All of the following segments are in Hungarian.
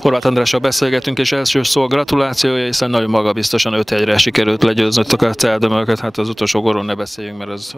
Horváth Andrással beszélgetünk, és első szó a gratulációja, hiszen nagyon magabiztosan 5 1 sikerült legyőznöttök a celdömölket. Hát az utolsó góron ne beszéljünk, mert az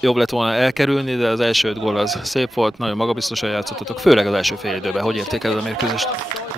jobb lett volna elkerülni, de az első öt gól az szép volt, nagyon magabiztosan játszottatok, főleg az első fél időben. Hogy értékeled a mérkőzést?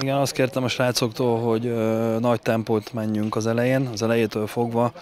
Igen, azt kértem a srácoktól, hogy ö, nagy tempót menjünk az elején, az elejétől fogva.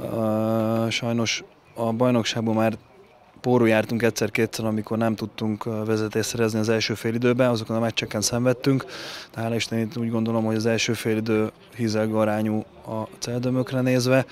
Ö, sajnos a bajnokságban már pórul jártunk egyszer-kétszer, amikor nem tudtunk ö, vezetést szerezni az első fél időben, azokon a meccseken szenvedtünk. De hála Isten, itt úgy gondolom, hogy az első fél idő hízelgő arányú a celdömökre nézve,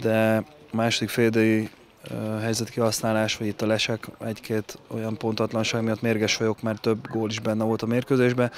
de második fél idői ö, helyzetkihasználás, vagy itt a lesek, egy-két olyan pontatlanság miatt mérges vagyok, mert több gól is benne volt a mérkőzésben.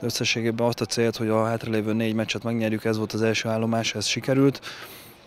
De összességében azt a célt, hogy a hátralévő négy meccset megnyerjük, ez volt az első állomás, ez sikerült,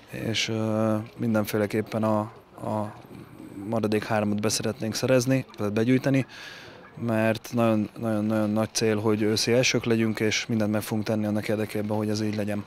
és ö, mindenféleképpen a, a maradék hármat beszeretnénk szerezni, begyűjteni, mert nagyon-nagyon nagy cél, hogy őszi elsők legyünk, és mindent meg fogunk tenni annak érdekében, hogy ez így legyen.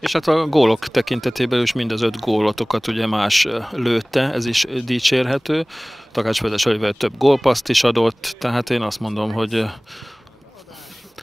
És hát a gólok tekintetében is mind az öt gólotokat ugye más lőtte, ez is dicsérhető. Takács Fedes Oliver több gólpaszt is adott, tehát én azt mondom, hogy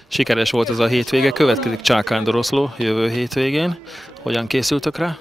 sikeres volt ez a hétvége. Következik Csákándoroszló jövő hétvégén. Hogyan készültök rá?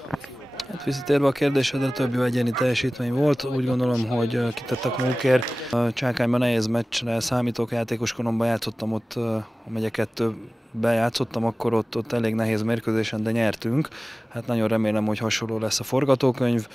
Hát visszatérve a kérdésedre, több jó egyéni teljesítmény volt. Úgy gondolom, hogy kitettek magukért. A Csákányban nehéz meccsre számítok, játékos koromban játszottam ott, a megye kettőbe játszottam, akkor ott, ott elég nehéz mérkőzésen, de nyertünk. Hát nagyon remélem, hogy hasonló lesz a forgatókönyv,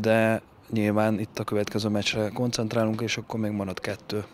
de nyilván itt a következő meccsre koncentrálunk, és akkor még marad kettő.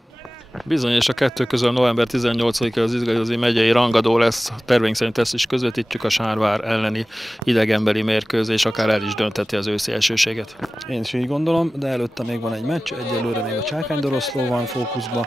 Bizony, és a kettő közül november 18-a az igazi megyei rangadó lesz. Terveink szerint ezt is közvetítjük a Sárvár elleni idegenbeli mérkőzés, akár el is döntheti az őszi elsőséget. Én is így gondolom, de előtte még van egy meccs, egyelőre még a Csákány Doroszló van fókuszba,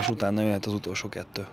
és utána jöhet az utolsó kettő.